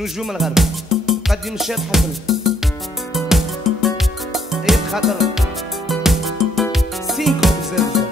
نجوم الغرب. قديم الشيخ حسن عيد خاطر. سينكو بزاف.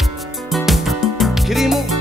كريمو.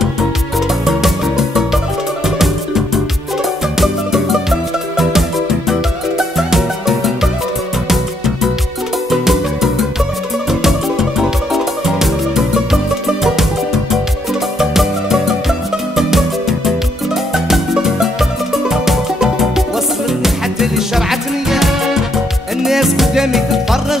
الناس قدامي تتفرج.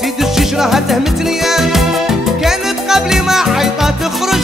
سيد الشجرة هتهمتني أنا. كانت قبلي ما عيطة تخرج.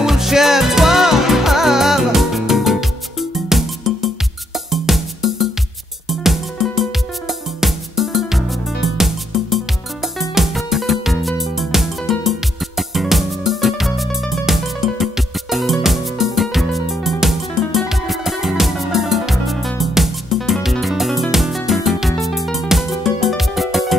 I will shed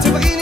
تبغيني